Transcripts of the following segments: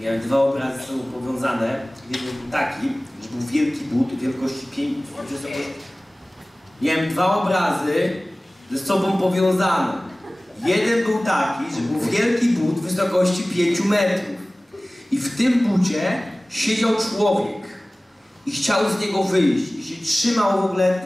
Miałem dwa obrazy ze sobą powiązane. Jeden był taki, że był wielki but wielkości 5 Miałem dwa obrazy ze sobą powiązane. Jeden był taki, że był wielki but wysokości 5 metrów. I w tym bucie siedział człowiek i chciał z niego wyjść. I się trzymał w ogóle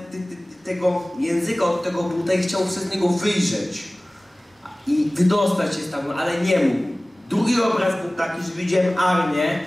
tego języka od tego buta i chciał przez niego wyjrzeć. I wydostać się stamtąd, ale nie mógł. Drugi obraz był taki, że widziałem armię,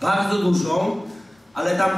bardzo dużą, ale tam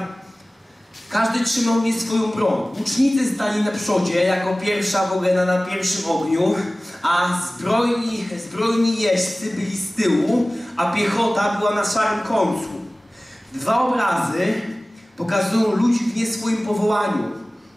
każdy trzymał nie swoją broń. Łucznicy stali na przodzie, jako pierwsza w ogóle na, na pierwszym ogniu, a zbrojni, zbrojni jeźdźcy byli z tyłu, a piechota była na szarym końcu. Dwa obrazy pokazują ludzi w nie swoim powołaniu.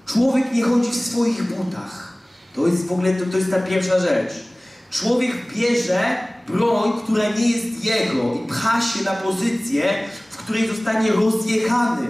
Człowiek nie chodzi w swoich butach. To jest w ogóle, to, to jest ta pierwsza rzecz. Człowiek bierze broń, która nie jest jego i pcha się na pozycję, w której zostanie rozjechany.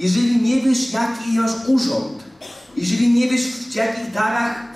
Jeżeli nie wiesz, jaki masz urząd, jeżeli nie wiesz, w jakich darach,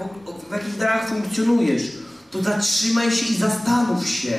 w jakich darach funkcjonujesz, to zatrzymaj się i zastanów się.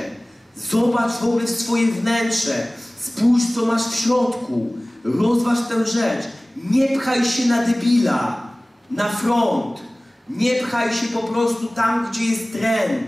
Zobacz w ogóle w swoje wnętrze. Spójrz, co masz w środku. Rozważ tę rzecz. Nie pchaj się na debila, na front. Nie pchaj się po prostu tam, gdzie jest trend.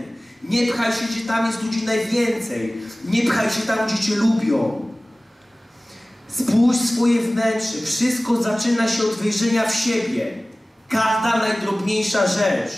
Nie pchaj się, gdzie tam jest ludzi najwięcej. Nie pchaj się tam, gdzie cię lubią. Spójrz swoje wnętrze. Wszystko zaczyna się od wejrzenia w siebie. Każda najdrobniejsza rzecz.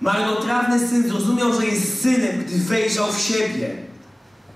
Marnotrawny syn zrozumiał, że jest synem, gdy wejrzał w siebie.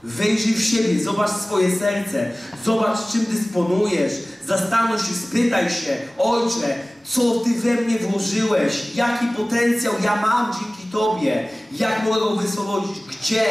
Wejrzyj w siebie, zobacz swoje serce, zobacz czym dysponujesz, zastanów się, spytaj się, ojcze, co ty we mnie włożyłeś, jaki potencjał ja mam dzięki tobie, jak mogę go wyswobodzić, gdzie,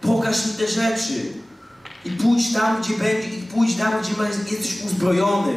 pokaż mi te rzeczy. I pójdź tam, gdzie będzie, i pójdź tam, gdzie jesteś uzbrojony,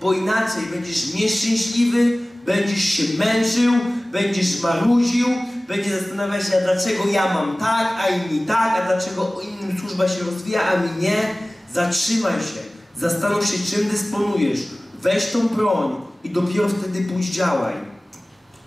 bo inaczej będziesz nieszczęśliwy, będziesz się męczył, będziesz marudził, będzie zastanawiać się, a dlaczego ja mam tak, a inni tak, a dlaczego innym służba się rozwija, a mi nie. Zatrzymaj się, zastanów się, czym dysponujesz, weź tą broń i dopiero wtedy pójdź działaj.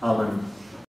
Amen.